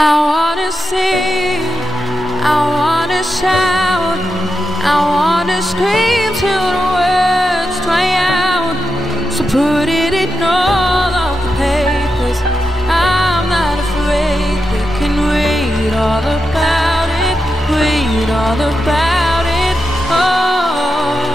I wanna sing, I wanna shout, I wanna scream till the words dry out. So put it in all of the papers. I'm not afraid, we can read all about it, read all about it. Oh.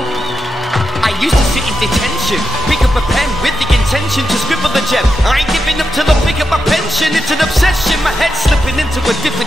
I used to sit in detention, pick up a pen with the intention to scribble a gem. I ain't giving up till I pick up my pension. It's an obsession,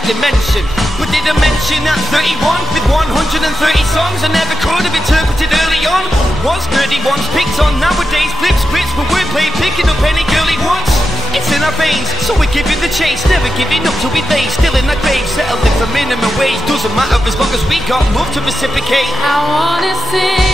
dimension. But did I mention at 31 with 130 songs I never could have interpreted early on? Was 30 once picked on, nowadays flip scripts for wordplay, picking up any girl he wants. It's in our veins, so we're giving the chase, never giving up till we lay still in our grave, settling for minimum wage. Doesn't matter as long as we got love to reciprocate. I wanna sing,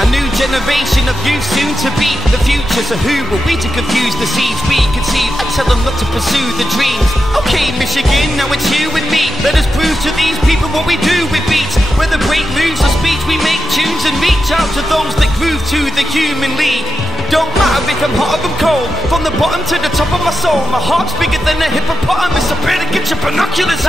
a new generation of youth soon to be the future. So who were we to confuse the seeds we conceive? I tell them not to pursue the dreams. Okay, Misheagan, now it's you and me. Let us prove to these people what we do with beats. Whether break moves or speech, we make tunes and reach out to those that groove to the human league. Don't matter if I'm hot or I'm cold. From the bottom to the top of my soul, my heart's bigger than a hippopotamus. So better get your binoculars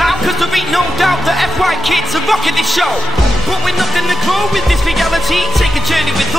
out, cause there ain't no doubt that FY kids are rocking this show. But we're not gonna grow with this reality. Take a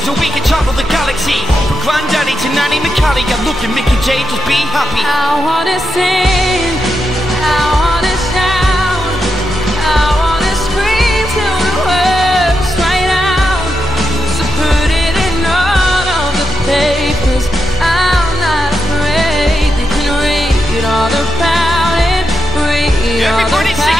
us and we can travel the galaxy. From Granddaddy to Nanny McCallie, I look at Mickey J, just be happy. I wanna sing,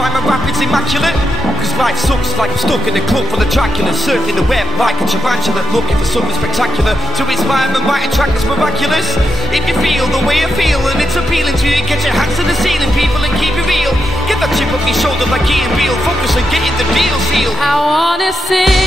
why my rap is immaculate? Cause life sucks like I'm stuck in a club full of Dracula Surfing the web like a tarantula Looking for something spectacular. To inspire write a track that's miraculous. If you feel the way I feel and it's appealing to you. Get your hands to the ceiling people and keep it real. Get that chip off your shoulder like Ian Beale. Focus on getting the deal sealed I wanna sing,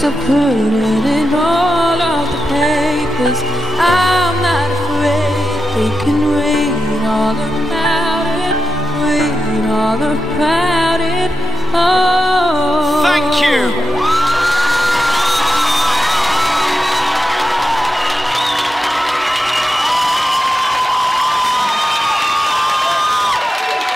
So put it in all of the papers. I'm not afraid. They can read all about it. Read all about it. Oh. Thank you!